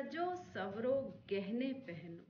सजो सवरो गहने पहनो,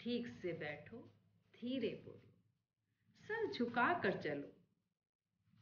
ठीक से बैठो, धीरे बोलो। सर झुका कर चलो,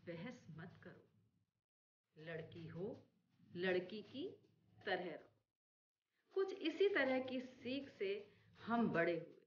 बहस मत करो। लड़की हो, लड़की की तरह रहो। कुछ इसी तरह की सीख से हम बड़े हुए।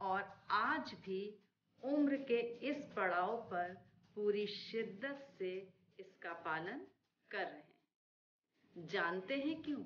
और आज भी उम्र के इस पड़ाव पर पूरी शिद्दत से इसका पालन कर रहे हैं। जानते हैं क्यों?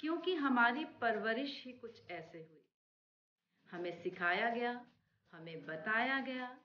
क्योंकि हमारी परवरिश ही कुछ ऐसे हुई। हमें सिखाया गया, हमें बताया गया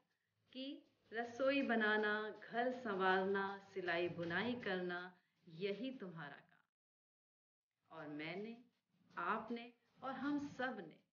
कि रसोई बनाना, घर संवारना, सिलाई बुनाई करना, यही तुम्हारा काम। और मैंने, आपने और हम सबने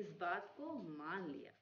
इस बात को मान लिया।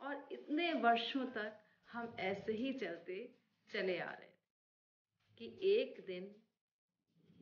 और इतने वर्षों तक हम ऐसे ही चलते, चले आ रहे थे कि एक दिन,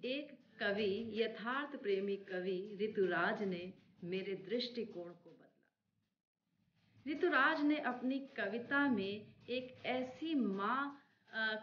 एक कवि, यथार्थ प्रेमी कवि ऋतुराज ने मेरे दृष्टिकोण को बदला। ऋतुराज ने अपनी कविता में एक ऐसी माँ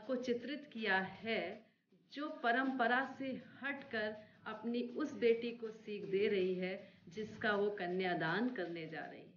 को चित्रित किया है, जो परंपरा से हटकर अपनी उस बेटी को सीख दे रही है, जिसका वो कन्यादान करने जा रही है।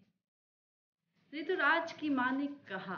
ऋतुराज की माँ ने कहा,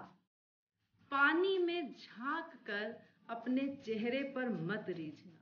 पानी में झाँक कर अपने चेहरे पर मत रीझना।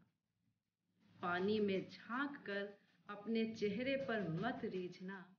पानी में झाँक कर अपने चेहरे पर मत रीझना।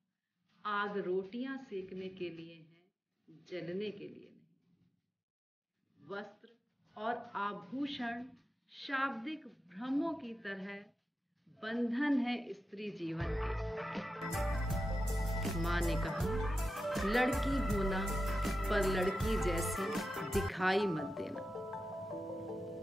आग रोटियाँ सेकने के लिए है, जलने के लिए नहीं। वस्त्र और आभूषण शाब्दिक भ्रमों की तरह बंधन है स्त्री जीवन के। माँ ने कहा, लड़की होना पर लड़की जैसी दिखाई मत देना।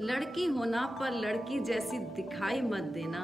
लड़की होना पर लड़की जैसी दिखाई मत देना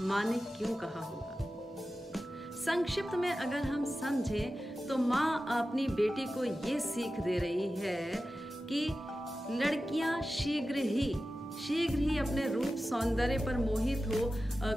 माँ ने क्यों कहा होगा? संक्षिप्त में अगर हम समझें तो माँ अपनी बेटी को ये सीख दे रही है कि लड़कियाँ शीघ्र ही शीघ्र ही अपने रूप सौंदर्य पर मोहित हो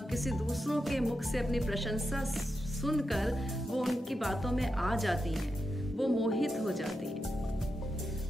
किसी दूसरों के मुख से अपनी प्रशंसा सुनकर वो उनकी बातों में आ जाती हैं, वो मोहित हो जाती हैं।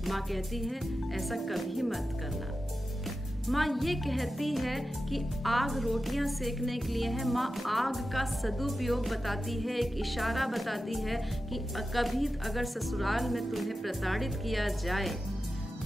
माँ कहती है, ऐसा कभी मत करना। माँ ये कहती है कि आग रोटियाँ सेकने के लिए है। माँ आग का सदुपयोग बताती है, एक इशारा बताती है कि कभी अगर ससुराल में तुम्हें प्रताड़ित किया जाए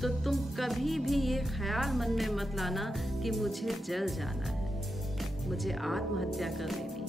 तो तुम कभी भी ये ख्याल मन में मत लाना कि मुझे जल जाना है। मुझे आत्महत्या कर लेनी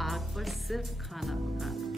आग पर सिर्फ़ खाना पकाना।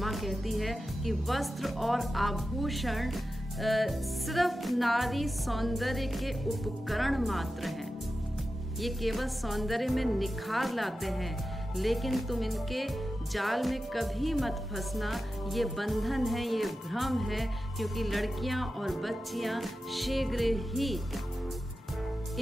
माँ कहती है कि वस्त्र और आभूषण सिर्फ़ नारी सौंदर्य के उपकरण मात्र हैं। ये केवल सौंदर्य में निखार लाते हैं, लेकिन तुम इनके जाल में कभी मत फंसना। ये बंधन है, ये भ्रम है, क्योंकि लड़कियाँ और बच्चियाँ शीघ्र ही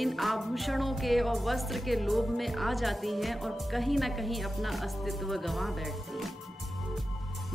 इन आभूषणों के और वस्त्र के लोभ में आ जाती हैं और कहीं ना कहीं अपना अस्तित्व गंवा बैठती हैं।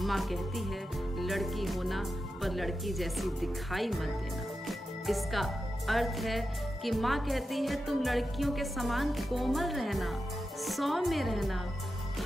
माँ कहती है, लड़की होना पर लड़की जैसी दिखाई मत देना। इसका अर्थ है कि माँ कहती है, तुम लड़कियों के समान कोमल रहना सौ में रहना।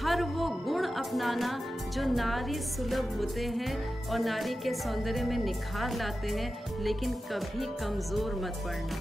हर वो गुण अपनाना जो नारी सुलभ होते हैं और नारी के सौंदर्य में निखार लाते हैं, लेकिन कभी कमज़ोर मत पड़ना।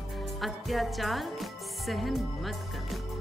अत्याचार सहन मत करना।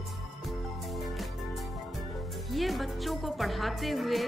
ये बच्चों को पढ़ाते हुए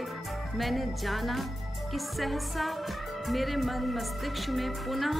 मैंने जाना कि सहसा मेरे मन मस्तिष्क में पुनः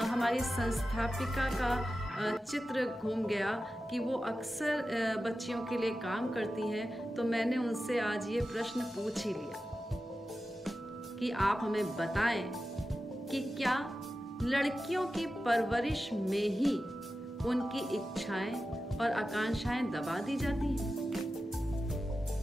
हमारी संस्थापिका का चित्र घूम गया कि वो अक्सर बच्चियों के लिए काम करती हैं तो मैंने उनसे आज ये प्रश्न पूछ ही लिया। कि आप हमें बताएँ कि क्या लड़कियों की परवरिश में ही उनकी इच्छाएँ और आकांक्षाएँ दबा दी जाती हैं?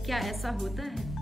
क्या ऐसा होता है?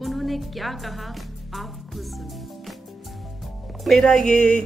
उन्होंने क्या कहा, आप खुद सुनिए। मेरा ये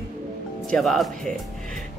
जवाब है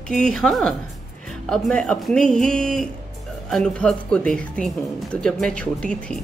कि हाँ अब मैं अपने ही अनुभव को देखती हूँ। तो जब मैं छोटी थी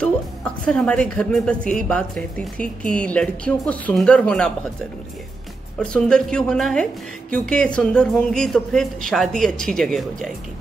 तो अक्सर हमारे घर में बस यही बात रहती थी कि लड़कियों को सुंदर होना बहुत ज़रूरी है। और सुंदर क्यों होना है? क्योंकि सुंदर होंगी तो फिर शादी अच्छी जगह हो जाएगी।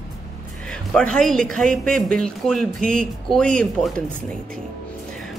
पढ़ाई लिखाई पे बिल्कुल भी कोई इम्पोर्टेंस नहीं थी।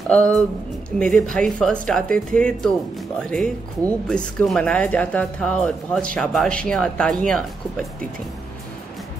मेरे भाई फ़र्स्ट आते थे तो अरे, खूब इसको मनाया जाता था और बहुत शाबाशियाँ, तालियाँ खूब बजती थी।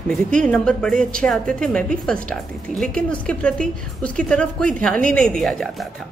मेरे भी नंबर बड़े अच्छे आते थे, मैं भी फ़र्स्ट आती थी, लेकिन उसके प्रति उसकी तरफ़ कोई ध्यान ही नहीं दिया जाता था।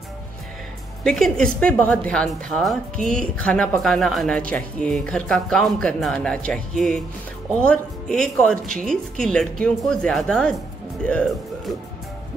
लेकिन इस पे बहुत ध्यान था कि खाना पकाना आना चाहिए, घर का काम करना आना चाहिए, और एक और चीज़ कि लड़कियों को ज़्यादा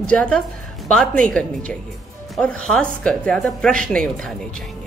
ज़्यादा बात नहीं करनी चाहिए। और ख़ासकर ज़्यादा प्रश्न नहीं उठाने चाहिए।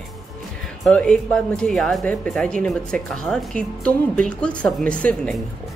एक बार मुझे याद है, पिताजी ने मुझसे कहा कि तुम बिल्कुल सबमिसिव नहीं हो।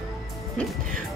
हम्म?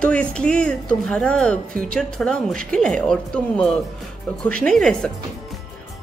तो इसलिए तुम्हारा फ्यूचर थोड़ा मुश्किल है और तुम खुश नहीं रह सकते।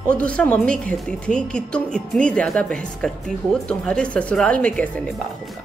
और दूसरा, मम्मी कहती थी कि तुम इतनी ज़्यादा बहस करती हो, तुम्हारे ससुराल में कैसे निभा होगा?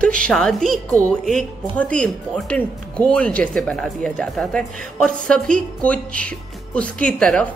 तो शादी को एक बहुत ही इम्पोर्टेंट गोल जैसे बना दिया जाता था और सभी कुछ उसकी तरफ़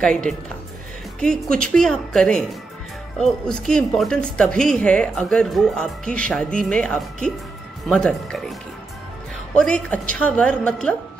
गाइडेड था, कि कुछ भी आप करें उसकी इम्पोर्टेंस तभी है अगर वो आपकी शादी में आपकी मदद करेगी। और एक अच्छा वर मतलब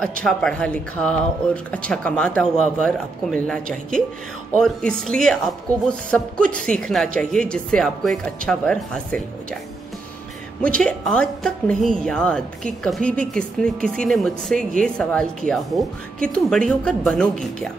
अच्छा पढ़ा लिखा और अच्छा कमाता हुआ वर आपको मिलना चाहिए और इसलिए आपको वो सब कुछ सीखना चाहिए जिससे आपको एक अच्छा वर हासिल हो जाए। मुझे आज तक नहीं याद कि कभी भी किसने, किसी ने मुझसे ये सवाल किया हो कि तुम बड़ी होकर बनोगी क्या।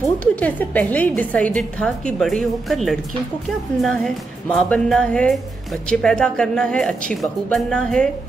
वो तो जैसे पहले ही डिसाइडेड था कि बड़ी होकर लड़कियों को क्या बनना है। माँ बनना है, बच्चे पैदा करना है, अच्छी बहू बनना है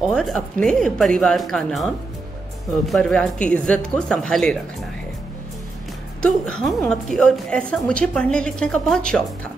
और अपने परिवार का नाम परिवार की इज़्ज़त को संभाले रखना है। तो हाँ आपकी, और ऐसा मुझे पढ़ने लिखने का बहुत शौक था।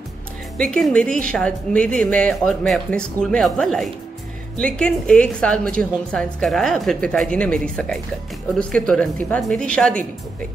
लेकिन मेरी शाद, मेरे, मैं और मैं अपने स्कूल में अव्वल आई। लेकिन एक साल मुझे होम साइंस कराया, फिर पिताजी ने मेरी सगाई कर दी और उसके तुरंत ही बाद मेरी शादी भी हो गई।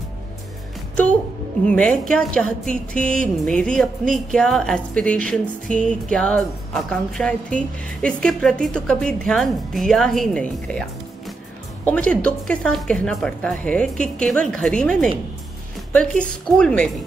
तो मैं क्या चाहती थी? मेरी अपनी क्या एस्पिरेशंस थी? क्या आकांक्षाएँ थी? इसके प्रति तो कभी ध्यान दिया ही नहीं गया। और मुझे दुख के साथ कहना पड़ता है कि केवल घर ही में नहीं, बल्कि स्कूल में भी।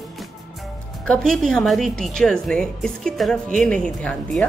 कभी भी हमारी टीचर्स ने इसकी तरफ़ ये नहीं ध्यान दिया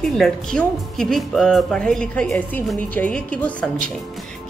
कि लड़कियों की भी पढ़ाई लिखाई ऐसी होनी चाहिए कि वो समझें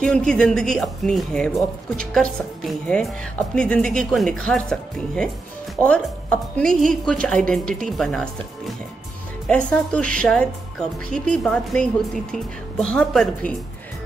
कि उनकी ज़िंदगी अपनी है, वो अब कुछ कर सकती हैं, अपनी ज़िंदगी को निखार सकती हैं और अपनी ही कुछ आइडेंटिटी बना सकती हैं। ऐसा तो शायद कभी भी बात नहीं होती थी, वहाँ पर भी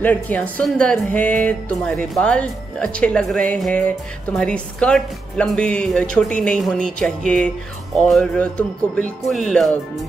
लड़कियाँ सुंदर हैं, तुम्हारे बाल अच्छे लग रहे हैं, तुम्हारी स्कर्ट लंबी, छोटी नहीं होनी चाहिए, और तुमको बिल्कुल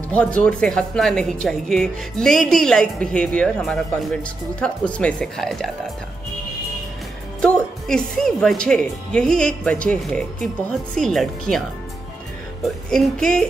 बहुत ज़ोर से हंसना नहीं चाहिए। लेडी लाइक बिहेवियर हमारा कॉन्वेंट स्कूल था, उसमें सिखाया जाता था। तो इसी वजह, यही एक वजह है कि बहुत सी लड़कियाँ इनके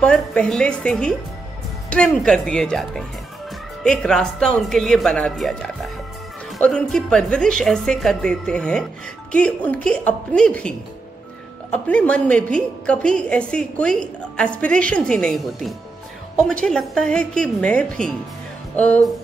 पर पहले से ही ट्रिम कर दिए जाते हैं। एक रास्ता उनके लिए बना दिया जाता है। और उनकी परवरिश ऐसे कर देते हैं कि उनकी अपनी भी अपने मन में भी कभी ऐसी कोई एस्पिरेशन ही नहीं होती। और मुझे लगता है कि मैं भी आ,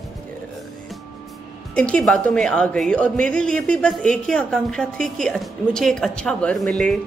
इनकी बातों में आ गई और मेरे लिए भी बस एक ही आकांक्षा थी कि मुझे एक अच्छा वर मिले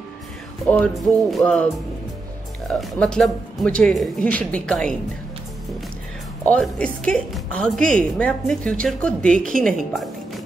और वो आ, आ, मतलब मुझे ही शुड बी काइंड और इसके आगे मैं अपने फ्यूचर को देख ही नहीं पाती थी।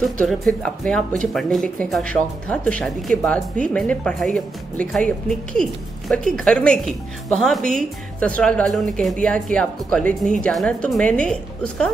तो तुरंत फिर अपने आप मुझे पढ़ने लिखने का शौक था तो शादी के बाद भी मैंने पढ़ाई लिखाई अपनी की, बल्कि घर में की। वहाँ भी ससुराल वालों ने कह दिया कि आपको कॉलेज नहीं जाना तो मैंने उसका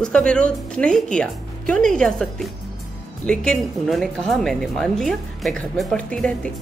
उसका विरोध नहीं किया। क्यों नहीं जा सकती? लेकिन उन्होंने कहा, मैंने मान लिया, मैं घर में पढ़ती रहती।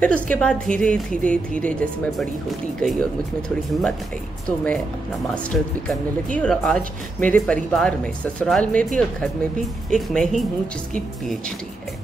फिर उसके बाद धीरे धीरे धीरे जैसे मैं बड़ी होती गई और मुझमें थोड़ी हिम्मत आई तो मैं अपना मास्टर्स भी करने लगी और आज मेरे परिवार में, ससुराल में भी और घर में भी एक मैं ही हूँ जिसकी पीएचडी है।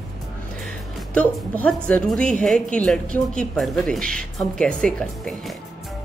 तो बहुत ज़रूरी है कि लड़कियों की परवरिश हम कैसे करते हैं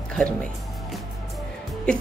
घर में। इस,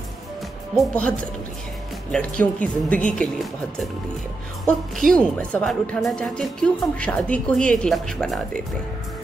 वो बहुत ज़रूरी है। लड़कियों की ज़िंदगी के लिए बहुत ज़रूरी है। और क्यों मैं सवाल उठाना चाहती हूँ? क्यों हम शादी को ही एक लक्ष्य बना देते हैं?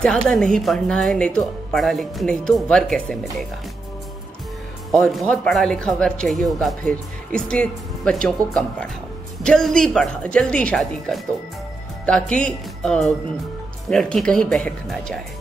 ज़्यादा नहीं पढ़ना है, नहीं तो पढ़ा लिख, नहीं तो वर कैसे मिलेगा? और बहुत पढ़ा लिखा वर चाहिए होगा फिर, इसलिए बच्चों को कम पढ़ाओ। जल्दी पढ़ा, जल्दी शादी कर दो, ताकि लड़की कहीं बहक ना जाए।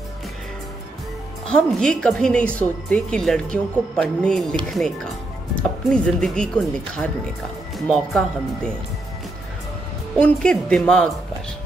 हम ये कभी नहीं सोचते कि लड़कियों को पढ़ने, लिखने का, अपनी ज़िंदगी को निखारने का मौका हम दें। उनके दिमाग पर,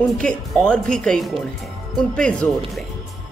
उनके और भी कई गुण हैं। उन पे ज़ोर दें।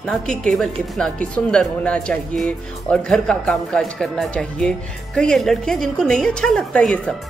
ना कि केवल इतना कि सुंदर होना चाहिए और घर का कामकाज करना चाहिए। कई लड़कियाँ जिनको नहीं अच्छा लगता ये सब।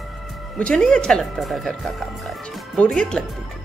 मुझे नहीं अच्छा लगता था घर का कामकाज। बोरियत लगती थी।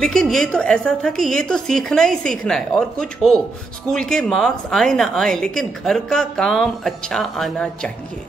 लेकिन ये तो ऐसा था कि ये तो सीखना ही सीखना है। और कुछ हो, स्कूल के मार्क्स आए ना आए, लेकिन घर का काम अच्छा आना चाहिए।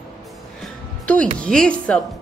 तो ये सब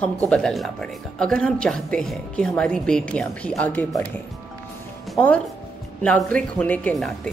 हमको बदलना पड़ेगा। अगर हम चाहते हैं कि हमारी बेटियाँ भी आगे बढ़ें और नागरिक होने के नाते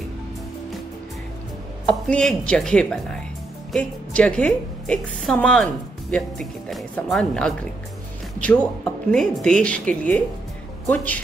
अपनी एक जगह बनाए। एक जगह, एक समान व्यक्ति की तरह, समान नागरिक, जो अपने देश के लिए कुछ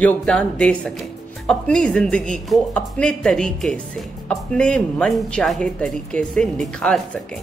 योगदान दे सके। अपनी ज़िंदगी को अपने तरीके से, अपने मन चाहे तरीके से निखार सकें।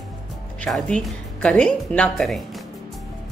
शादी करें, ना करें,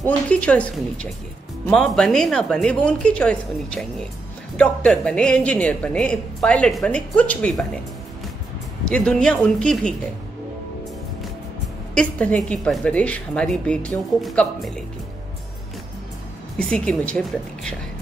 वो उनकी चॉइस होनी चाहिए। माँ बने, ना बने, वो उनकी चॉइस होनी चाहिए। डॉक्टर बने, इंजीनियर बने, पायलट बने, कुछ भी बने। ये दुनिया उनकी भी है। इस तरह की परवरिश हमारी बेटियों को कब मिलेगी? इसी की मुझे प्रतीक्षा है।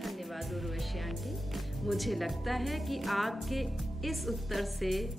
धन्यवाद, उर्वशी आंटी। मुझे लगता है कि आपके इस उत्तर से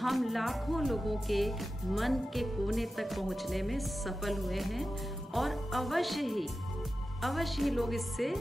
हम लाखों लोगों के मन के कोने तक पहुँचने में सफल हुए हैं और अवश्य ही अवश्य ही लोग इससे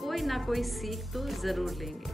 कोई ना कोई सीख तो ज़रूर लेंगे।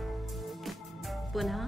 पुनः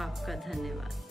आपका धन्यवाद।